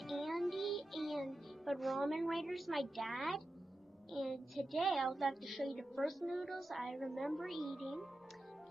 Andy, and but Ramen Rater's my dad. And today I would like to show you the first noodles I remember eating,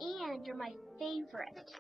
and they're my favorite.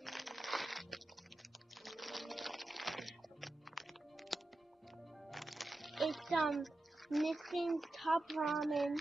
It's um Nissin's top ramen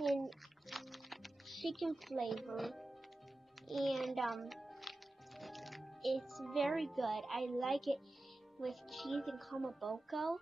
in chicken flavor, and um it's very good. I like it with cheese and kamaboko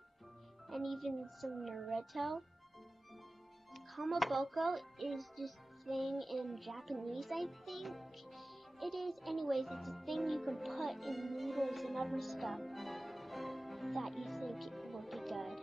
and even some Naruto. Kamaboko is this thing in Japanese, I think. It is, anyways, it's a thing you can put in noodles and other stuff that you think will be good.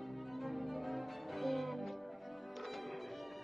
And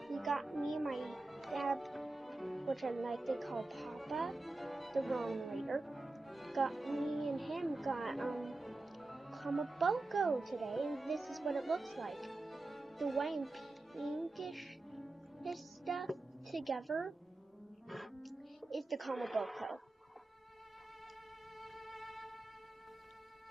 we got me and my dad, which I like to call Papa, the wrong Raider. Got me and him got um Kamaboko today, and this is what it looks like. The white and pinkish stuff together is the Kamaboko.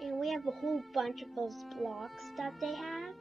And we have a whole bunch of those blocks that they have.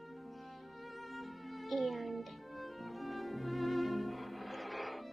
And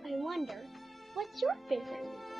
I wonder, what's your favorite?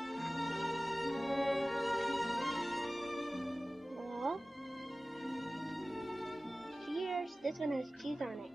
This one has cheese on it.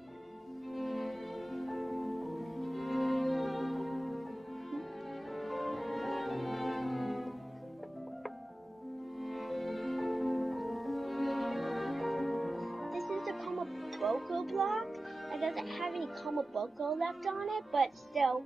This is a Kamaboko block. It doesn't have any Kamaboko left on it, but still.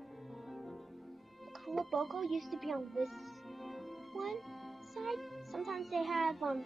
Kamaboko used to be on this one side. Sometimes they have um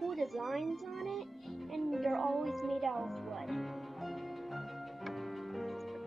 cool designs on it, and they're always made out of wood.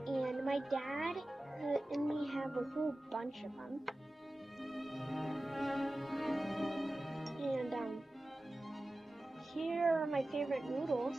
And my dad uh, and me have a whole bunch of them. And um, here are my favorite noodles.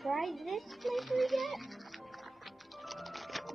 Tried this flavor yet,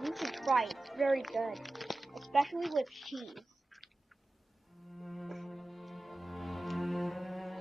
you should try it. It's very good, especially with cheese.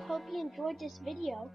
Hope you enjoyed this video.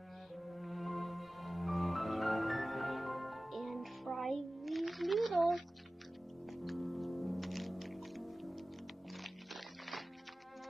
And try these noodles.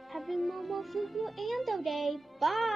Happy Momofuku Ando Day. Bye!